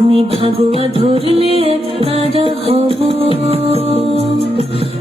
ভাগুয়া ধরলে তারা হব।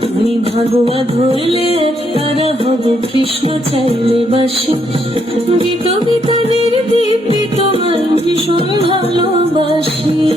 তুমি ভাগুয়া ধরলে তারা হব। কৃষ্ণ চাইলে বাসি। গীত বিতানের দিব্যি তোমার ভীষণ ভালোবাসি।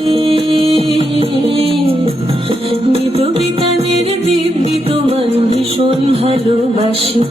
গীত বিতানের দিব্যি তোমার ভীষণ ভালোবাসি।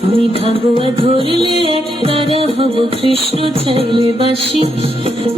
তুমি ভাগুয়া ধরলে তারা হব। কৃষ্ণ চাইলে বাসি।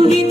গীত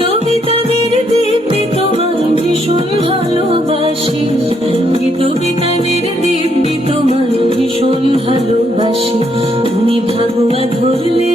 ভীষণ ভালোবাসি। তুমি ভাগুয়া ধরলে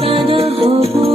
তারা হব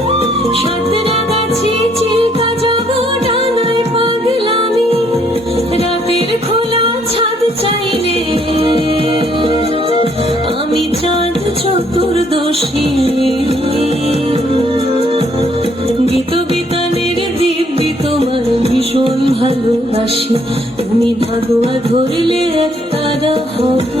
ভালোবাসি। তুমি ভাগোয়া ধরলে তারা হব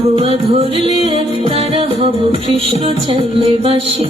হাওয়া ধরলে এক তারা হব কৃষ্ণ চাইলে বাসি।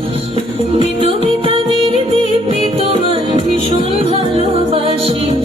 বিতবিতাদের তোমার ভীষণ ভালোবাসি।